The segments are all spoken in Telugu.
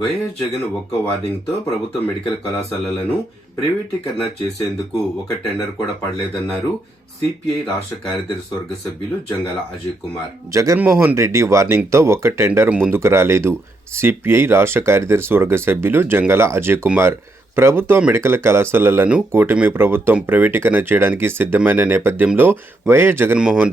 వైఎస్ జగన్ ఒక్క వార్నింగ్తో ప్రభుత్వ మెడికల్ కళాశాలలను ప్రైవేటీకరణ చేసేందుకు ఒక టెండర్ కూడా పడలేదన్నారు సిపిఐ రాష్ట్ర కార్యదర్శి వర్గ సభ్యులు జంగాల అజయ్ కుమార్. జగన్మోహన్ రెడ్డి వార్నింగ్తో ఒక్క టెండర్ ముందుకు రాలేదు. సిపిఐ రాష్ట్ర కార్యదర్శి వర్గ సభ్యులు జంగాల అజయ్ కుమార్. ప్రభుత్వ మెడికల్ కళాశాలలను కూటమి ప్రభుత్వం ప్రైవేటీకరణ చేయడానికి సిద్ధమైన నేపథ్యంలో వైఎస్ జగన్మోహన్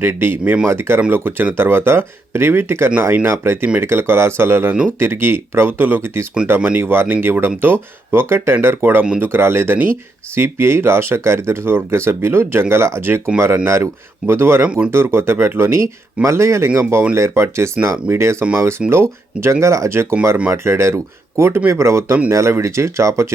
రెడ్డి మేము అధికారంలోకి వచ్చిన తర్వాత ప్రైవేటీకరణ అయిన ప్రతి మెడికల్ కళాశాలలను తిరిగి ప్రభుత్వంలోకి తీసుకుంటామని వార్నింగ్ ఇవ్వడంతో ఒక టెండర్ కూడా ముందుకు రాలేదని సిపిఐ రాష్ట్ర కార్యదర్శి వర్గ సభ్యులు జంగల అజయ్ కుమార్ అన్నారు. బుధవారం గుంటూరు కొత్తపేటలోని మల్లయ్య లింగం భవన్లో ఏర్పాటు చేసిన మీడియా సమావేశంలో జంగల అజయ్ కుమార్ మాట్లాడారు. కూటమి ప్రభుత్వం నెల విడిచి చాప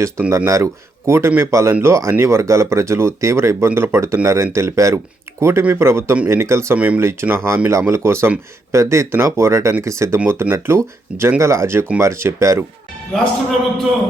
చేస్తుందన్నారు. కూటమి పాలనలో అన్ని వర్గాల ప్రజలు తీవ్ర ఇబ్బందులు పడుతున్నారని తెలిపారు. కూటమి ప్రభుత్వం ఎన్నికల సమయంలో ఇచ్చిన హామీల అమలు కోసం పెద్ద ఎత్తున పోరాటానికి సిద్ధమవుతున్నట్లు జంగల అజయ్ కుమార్ చెప్పారు. రాష్ట్ర ప్రభుత్వం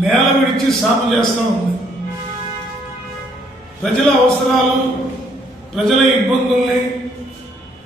నేల విడిచి సాగు చేస్తూ ఉంది. ప్రజల అవసరాలు ప్రజల ఇబ్బందుల్ని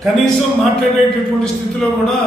కనీసం మాట్లాడేటటువంటి స్థితిలో కూడా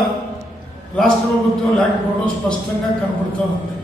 రాష్ట్ర ప్రభుత్వం లేకపోవడం స్పష్టంగా కనపడుతూ ఉంది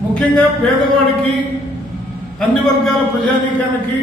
ముఖ్యంగా పేదవాడికి అన్ని వర్గాల ప్రజానీకానికి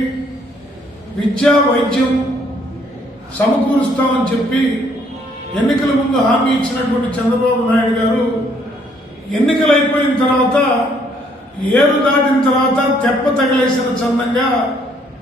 విద్యా వైద్యం సమకూరుస్తామని చెప్పి ఎన్నికల ముందు హామీ ఇచ్చినటువంటి చంద్రబాబు నాయుడు గారు ఎన్నికలు అయిపోయిన తర్వాత ఏరు దాటిన తర్వాత తెప్ప తగిలేసిన చందంగా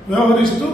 వ్యవహరిస్తూ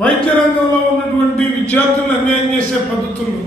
వైద్య రంగంలో ఉన్నటువంటి విద్యార్థులను అన్యాయం చేసే పద్ధతులు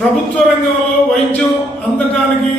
ప్రభుత్వ రంగంలో వైద్యం అందటానికి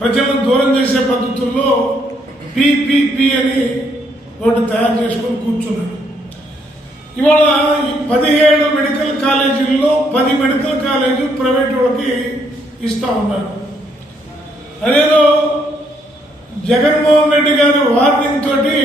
ప్రజలను దూరం చేసే పద్ధతుల్లో పిపిపి అని ఒకటి తయారు చేసుకొని కూర్చున్నాడు ఇవాళ పదిహేడు మెడికల్ కాలేజీల్లో పది మెడికల్ కాలేజీ ప్రైవేట్ వాళ్ళకి ఇస్తా ఉన్నారు. అదేదో జగన్మోహన్ రెడ్డి గారి వార్నింగ్ తోటి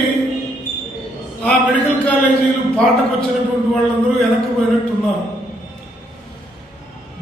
ఆ మెడికల్ కాలేజీలు పాటకు వచ్చినటువంటి వాళ్ళందరూ వెనక్కిపోయినట్టున్నారు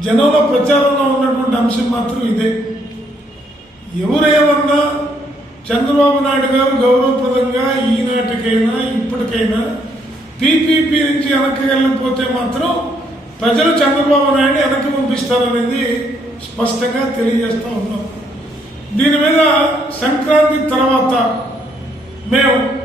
జనంలో ప్రచారంలో ఉన్నటువంటి అంశం మాత్రం ఇదే. ఎవరేమన్నా చంద్రబాబు నాయుడు గారు గౌరవప్రదంగా ఈనాటికైనా ఇప్పటికైనా పీపీపీ నుంచి వెనక్కి వెళ్ళకపోతే మాత్రం ప్రజలు చంద్రబాబు నాయుడు వెనక్కి పంపిస్తారనేది స్పష్టంగా తెలియజేస్తూ ఉన్నాం. దీని మీద సంక్రాంతి తర్వాత మేము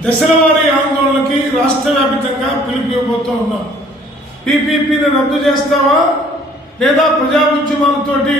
దశల వారీ ఆందోళనకి రాష్ట్ర వ్యాప్తంగా ఉన్నాం. టీపీపీని రద్దు చేస్తావా? లేదా ప్రజా ఉద్యమాలతోటి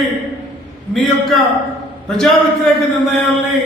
నీ యొక్క ప్రజా వ్యతిరేక నిర్ణయాల్ని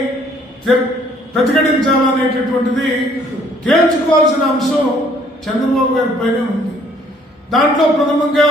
ప్రతిఘటించాలనేటటువంటిది తేల్చుకోవాల్సిన అంశం చంద్రబాబు గారి పైనే ఉంది. దాంట్లో ప్రథమంగా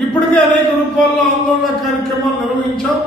ఇప్పటికే అనేక రూపాల్లో ఆందోళన కార్యక్రమాలు నిర్వహించాం.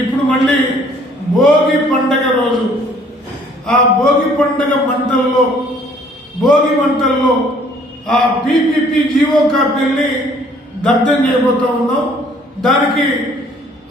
ఇప్పుడు మళ్ళీ భోగి పండగ రోజు. ఆ భోగి పండగ మంటల్లో భోగి మంటల్లో ఆ పీపీపీ జీవో కాపీల్ని దగ్ధం చేయబోతా ఉన్నాం. దానికి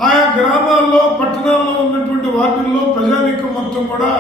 ఆయా గ్రామాల్లో పట్టణాల్లో ఉన్నటువంటి వార్డుల్లో ప్రజానీకం మొత్తం కూడా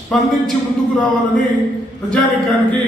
స్పందించి ముందుకు రావాలని ప్రజానీకానికి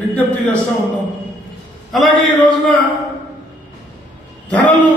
విజ్ఞప్తి చేస్తూ ఉన్నాం. అలాగే ఈ రోజున ధరలు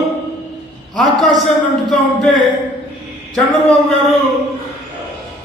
ఆకాశాన్ని అంటుతూ ఉంటే చంద్రబాబు గారు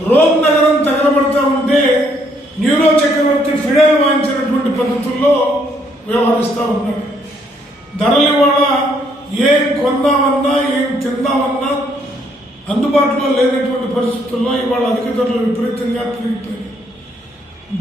రోమ్ నగరం తగలబడతా ఉంటే న్యూరో చక్రవర్తి ఫిడైల్ వాయించినటువంటి పద్ధతుల్లో వ్యవహరిస్తూ ఉన్నారు. ధరలు ఇవాళ ఏం కొందామన్నా ఏం తిందామన్నా అందుబాటులో లేనటువంటి పరిస్థితుల్లో ఇవాళ అధిక ధరలు విపరీతంగా పెరిగిపోయాయి.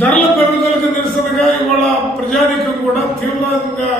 ధరల పెరుగుదలకు నిరసనగా ఇవాళ ప్రజానీకం కూడా తీవ్రంగా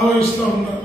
ఆలోచిస్తూ ఉన్నారు.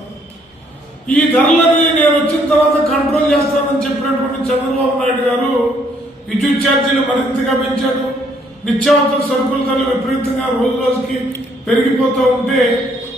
ఈ ధరలని నేను వచ్చిన తర్వాత కంట్రోల్ చేస్తానని చెప్పినటువంటి చంద్రబాబు నాయుడు గారు విద్యుత్ ఛార్జీలు మరింతగా పెంచాడు నిత్యావసర సరుకుల ధరలు విపరీతంగా రోజు రోజుకి పెరిగిపోతూ ఉంటే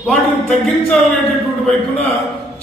వాటిని తగ్గించాలనేటటువంటి వైపున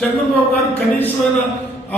చంద్రబాబు గారు కనీసమైన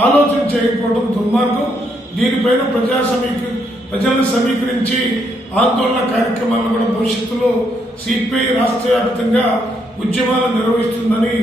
ఆలోచన చేయకపోవడం దుర్మార్గం. దీనిపైన ప్రజా సమీకరి ప్రజలను సమీకరించి ఆందోళన కార్యక్రమాలను కూడా భవిష్యత్తులో సిపిఐ రాష్ట్ర వ్యాప్తంగా ఉద్యమాలు నిర్వహిస్తుందని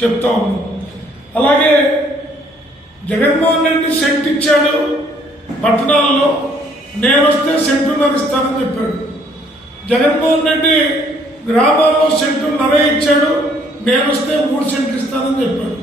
చెప్తా ఉన్నాం. అలాగే జగన్మోహన్ రెడ్డి సెంట్ ఇచ్చాడు పట్టణాల్లో. నేను వస్తే సెంటున్నర ఇస్తానని చెప్పాడు. జగన్మోహన్ రెడ్డి గ్రామాల్లో సెంటున్నర ఇచ్చాడు నేను వస్తే మూడు సెంట్లు ఇస్తానని చెప్పాడు.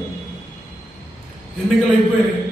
ఎన్నికలు అయిపోయినాయి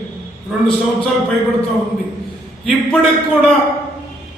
రెండు సంవత్సరాలు పైబడుతూ ఉంది. ఇప్పటికి కూడా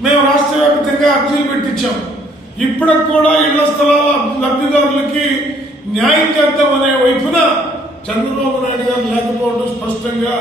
మేము రాష్ట్ర వ్యాప్తంగా అర్జీలు పెట్టించాం. ఇప్పటికి కూడా ఇళ్ళ స్థలాల లబ్ధిదారులకి న్యాయం చేద్దామనే వైపున చంద్రబాబు నాయుడు గారు లేకపోవడం స్పష్టంగా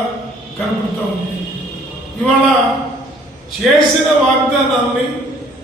కనపడుతూ ఉంది. ఇవాళ చేసిన వాగ్దానాల్ని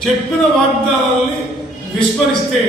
చెప్పిన వాగ్దానాల్ని విస్మరిస్తే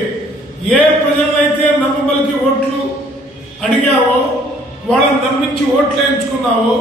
ఏ ప్రజలైతే నమ్మబలికి ఓట్లు అడిగావో వాళ్ళని నమ్మించి ఓట్లు వేయించుకున్నావో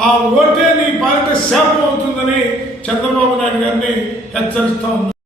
ఆ ఓటే నీ పాలిట శాపం అవుతుందని చంద్రబాబు నాయుడు గారిని హెచ్చరిస్తా